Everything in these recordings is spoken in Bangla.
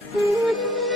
嗯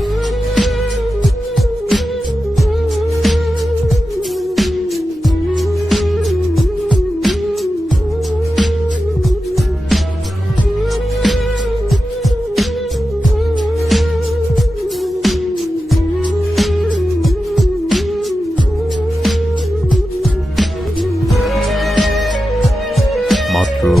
মাত্র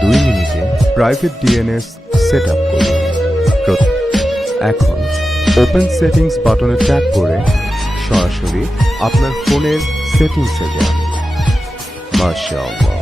দুই মিনিটে প্রাইভেট ডিএনএস সেট আপ করুন। এখন ওপেন সেটিংস বাটনে ট্যাপ করে সরাসরি আপনার ফোনের সেটিংসে যান। মাশাআল্লাহ,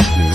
আপনি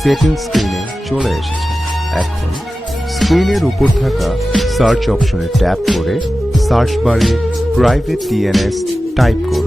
সেটিং স্ক্রিনে চলে এসেছেন। এখন স্ক্রিনের উপর থাকা সার্চ অপশনে ট্যাপ করে সার্চ বারে প্রাইভেট ডিএনএস টাইপ করুন।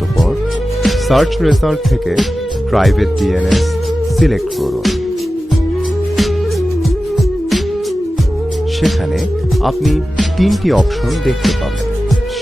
অতঃপর সার্চ রেজাল্ট থেকে প্রাইভেট ডিএনএস সিলেক্ট করুন। সেখানে আপনি তিনটি অপশন দেখতে পাবেন।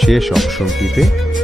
শেষ অপশনটিতে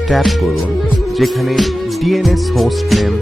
ট্যাপ করুন, যেখানে ডিএনএস হোস্ট নেম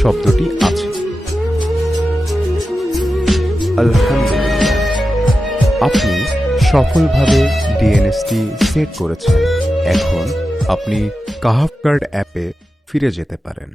শব্দটি আছে। আপনি সফলভাবে ডিএনএসটি সেট করেছেন। এখন আপনি কাহাফ কার্ড অ্যাপে ফিরে যেতে পারেন।